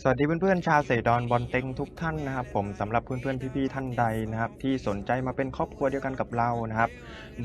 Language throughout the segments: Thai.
สวัสดีเพื่อนๆชาวเสดอนบอลเต็งทุกท่านนะครับ ผมสำหรับเพื่อนๆพี่ๆท่านใดนะครับ ที่สนใจมาเป็นครอบครัวเดียวกันกับเรานะครับ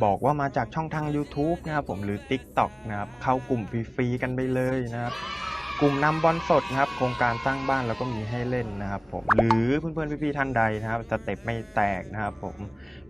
บอกว่ามาจากช่องทาง YouTube นะครับผมหรือ TikTok นะครับเข้ากลุ่มฟรีๆกันไปเลยนะครับกลุ่มนำบอลสดนะครับโครงการสร้างบ้านแล้วก็มีให้เล่นนะครับผมหรือเพื่อนๆพี่ๆท่านใดนะครับสเต็ปไม่แตกนะครับผม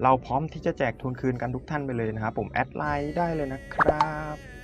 เราพร้อมที่จะแจกทุนคืนกันทุกท่านไปเลยนะครับผมแอดไลน์ได้เลยนะครับ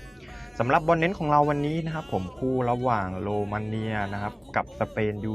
สำหรับบอลเน้นของเราวันนี้นะครับผมคู่ระหว่างโรมาเนียนะครับกับสเปนยู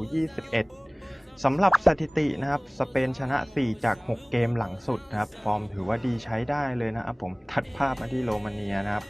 21สำหรับสถิตินะครับสเปนชนะ 4 จาก 6 เกมหลังสุดนะครับฟอร์มถือว่าดีใช้ได้เลยนะครับผมถัดภาพมาที่โรมาเนียนะครับ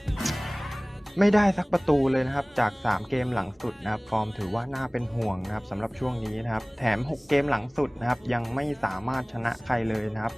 ไม่ได้สักประตูเลยนะครับจาก 3 เกมหลังสุดนะครับฟอร์มถือว่าน่าเป็นห่วงนะครับสำหรับช่วงนี้นะครับแถม 6 เกมหลังสุดนะครับยังไม่สามารถชนะใครเลยนะครับ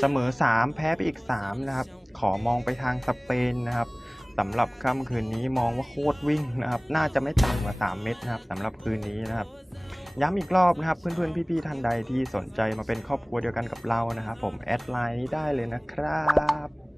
เสมอ 3 แพ้ไปอีก 3 นะครับ ขอมองไปทางสเปนนะครับ สำหรับค่ำคืนนี้มองว่าโคตรวิ่งนะครับ น่าจะไม่ต่ำกว่า 3 เม็ดนะครับสำหรับคืนนี้นะครับ ย้ำอีกรอบนะครับ เพื่อนๆ พี่ๆท่านใดที่สนใจมาเป็นครอบครัวเดียวกันกับเรานะครับ ผมแอดไลน์ได้เลยนะครับ